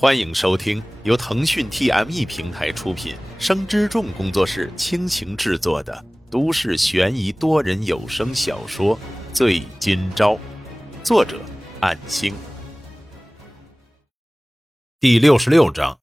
欢迎收听由腾讯 TME 平台出品、生之众工作室倾情制作的都市悬疑多人有声小说《醉今朝》，作者：暗星。第六十六章。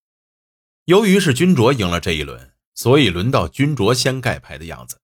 由于是君卓赢了这一轮，所以轮到君卓先盖牌的样子。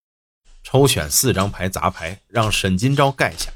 抽选四张牌杂牌，让沈金钊盖下，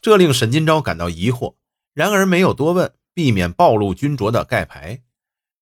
这令沈金钊感到疑惑，然而没有多问。避免暴露君卓的盖牌，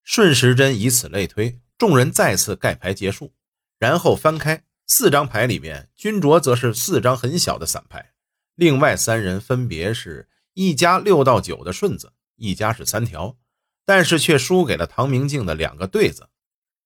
顺时针以此类推，众人再次盖牌结束，然后翻开四张牌里面，君卓则是四张很小的散牌，另外三人分别是一家六到九的顺子，一家是三条，但是却输给了唐明镜的两个对子，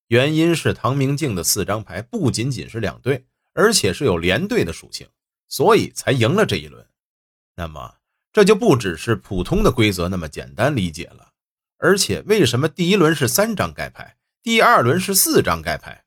原因是唐明镜的四张牌不仅仅是两对，而且是有连对的属性，所以才赢了这一轮。那么。这就不只是普通的规则那么简单理解了，而且为什么第一轮是三张盖牌，第二轮是四张盖牌？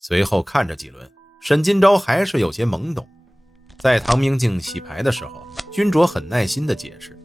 随后看着几轮，沈金钊还是有些懵懂。在唐明镜洗牌的时候，君卓很耐心地解释，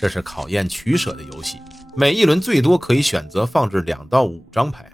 这是考验取舍的游戏，每一轮最多可以选择放置两到五张牌，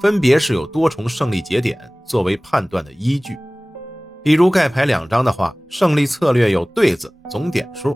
分别是有多重胜利节点作为判断的依据。比如盖牌两张的话，胜利策略有对子总点数，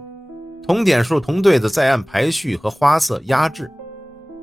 同点数同对子再按排序和花色压制。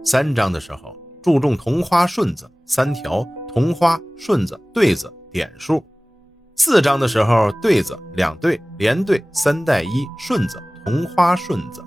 三张的时候注重同花顺子三条，同花顺子对子点数。四张的时候对子两对连对三带一顺子同花顺子，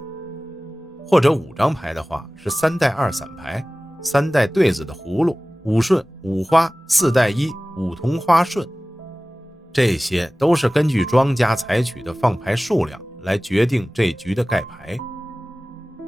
或者五张牌的话是三带二散牌，三带对子的葫芦五顺五花四带一五同花顺。这些都是根据庄家采取的放牌数量来决定这局的盖牌。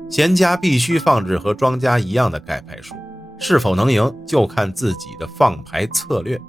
闲家必须放置和庄家一样的盖牌数，是否能赢就看自己的放牌策略。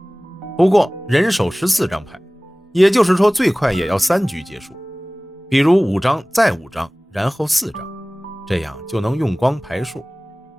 不过人手十四张牌，也就是说最快也要三局结束。比如五张再五张，然后四张，这样就能用光牌数。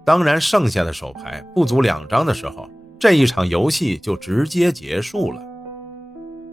当然，剩下的手牌不足两张的时候，这一场游戏就直接结束了。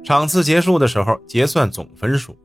场次结束的时候结算总分数，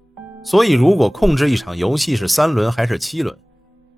所以如果控制一场游戏是三轮还是七轮，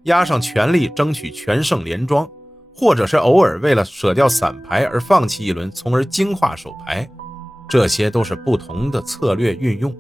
压上全力争取全胜连庄，或者是偶尔为了舍掉散牌而放弃一轮，从而精化手牌，这些都是不同的策略运用。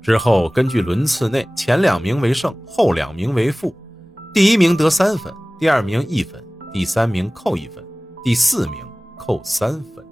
之后根据轮次内前两名为胜，后两名为负，第一名得三分，第二名一分，第三名扣一分，第四名扣三分。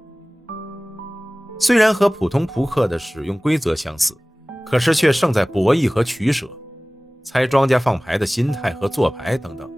虽然和普通扑克的使用规则相似，可是却胜在博弈和取舍，猜庄家放牌的心态和做牌等等，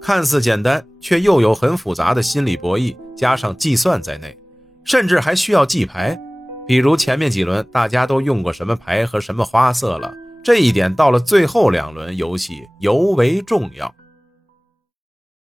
看似简单，却又有很复杂的心理博弈加上计算在内，甚至还需要记牌。比如前面几轮大家都用过什么牌和什么花色了，这一点到了最后两轮游戏尤为重要。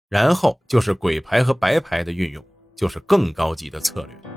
然后就是鬼牌和白牌的运用，就是更高级的策略。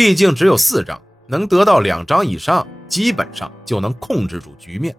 毕竟只有四张，能得到两张以上，基本上就能控制住局面。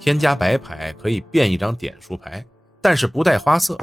添加白牌可以变一张点数牌，但是不带花色。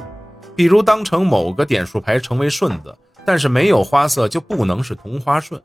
比如当成某个点数牌成为顺子，但是没有花色就不能是同花顺。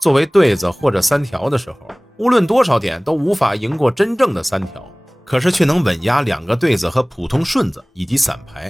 作为对子或者三条的时候，无论多少点都无法赢过真正的三条，可是却能稳压两个对子和普通顺子以及散牌。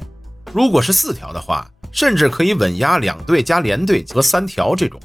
如果是四条的话，甚至可以稳压两对加连对和三条这种，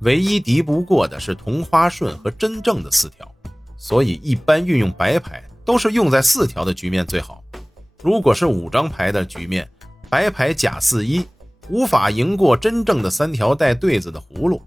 唯一敌不过的是同花顺和真正的四条，所以一般运用白牌都是用在四条的局面最好。如果是五张牌的局面，白牌假四一无法赢过真正的三条带对子的葫芦，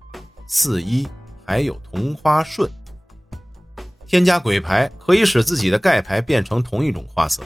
四一还有同花顺。添加鬼牌可以使自己的盖牌变成同一种花色，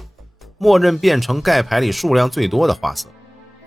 默认变成盖牌里数量最多的花色。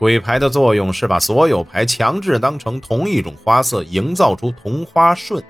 鬼牌的作用是把所有牌强制当成同一种花色，营造出同花顺。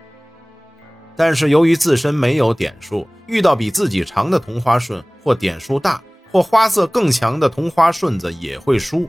但是由于自身没有点数，遇到比自己长的同花顺，或点数大，或花色更强的同花顺子也会输。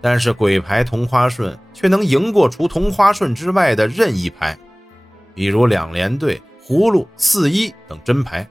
但是鬼牌同花顺却能赢过除同花顺之外的任意牌，比如两连对、葫芦、四一等真牌。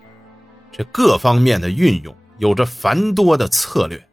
这各方面的运用有着繁多的策略。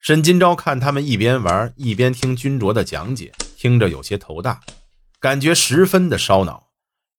沈金钊看他们一边玩一边听君卓的讲解，听着有些头大，感觉十分的烧脑。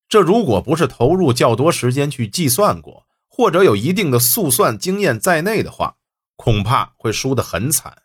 这如果不是投入较多时间去计算过，或者有一定的速算经验在内的话，恐怕会输得很惨。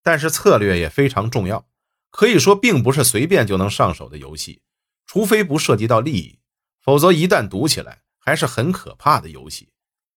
但是策略也非常重要，可以说并不是随便就能上手的游戏，除非不涉及到利益，否则一旦赌起来还是很可怕的游戏。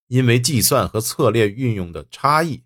因为计算和策略运用的差异，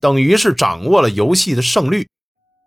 等于是掌握了游戏的胜率。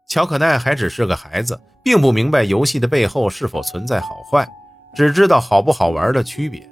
乔可奈还只是个孩子，并不明白游戏的背后是否存在好坏，只知道好不好玩的区别。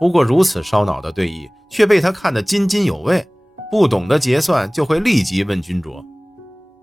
不过如此烧脑的对弈，却被他看得津津有味。不懂得结算，就会立即问君卓。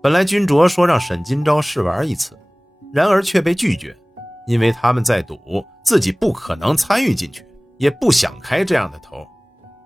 本来君卓说让沈金钊试玩一次，然而却被拒绝，因为他们在赌，自己不可能参与进去，也不想开这样的头。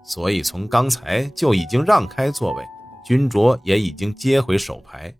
所以从刚才就已经让开座位，君卓也已经接回手牌。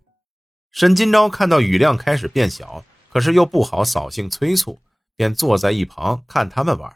沈金钊看到雨量开始变小，可是又不好扫兴催促，便坐在一旁看他们玩。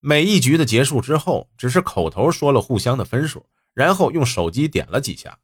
每一局的结束之后，只是口头说了互相的分数，然后用手机点了几下。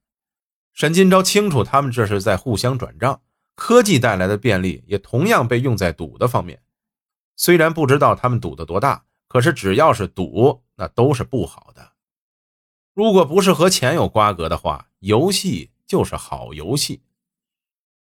沈金钊清楚他们这是在互相转账，科技带来的便利也同样被用在赌的方面。虽然不知道他们赌的多大。可是只要是赌，那都是不好的。如果不是和钱有瓜葛的话，游戏就是好游戏。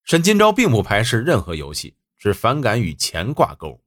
沈金钊并不排斥任何游戏，只反感与钱挂钩。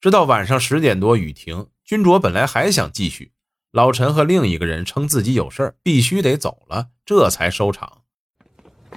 直到晚上十点多，雨停，君卓本来还想继续，老陈和另一个人称自己有事必须得走了，这才收场。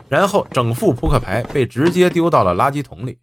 然后整副扑克牌被直接丢到了垃圾桶里。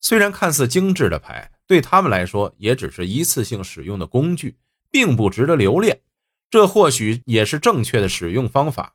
虽然看似精致的牌。对他们来说，也只是一次性使用的工具，并不值得留恋。这或许也是正确的使用方法。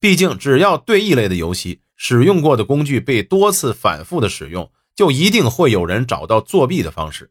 毕竟，只要对弈类的游戏使用过的工具被多次反复的使用，就一定会有人找到作弊的方式。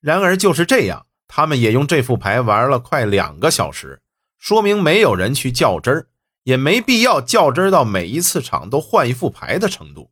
然而，就是这样，他们也用这副牌玩了快两个小时，说明没有人去较真儿，也没必要较真儿到每一次场都换一副牌的程度。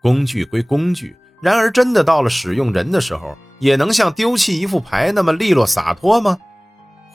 工具归工具。然而，真的到了使用人的时候，也能像丢弃一副牌那么利落洒脱吗？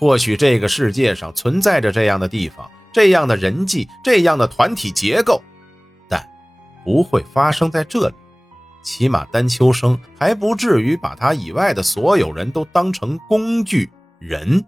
或许这个世界上存在着这样的地方，这样的人际，这样的团体结构，但不会发生在这里。起码丹秋生还不至于把他以外的所有人都当成工具人。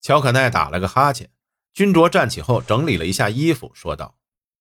乔可奈打了个哈欠，君卓站起后整理了一下衣服，说道：“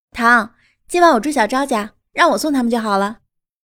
唐。”今晚我住小昭家，让我送他们就好了。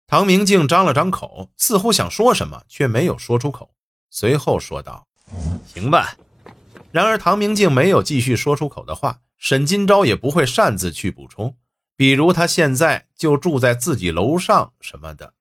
唐明镜张了张口，似乎想说什么，却没有说出口。随后说道：“行吧。”然而唐明镜没有继续说出口的话，沈金钊也不会擅自去补充，比如他现在就住在自己楼上什么的。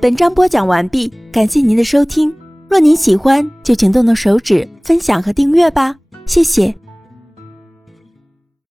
本章播讲完毕，感谢您的收听。若您喜欢，就请动动手指分享和订阅吧，谢谢。